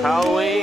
Halloween.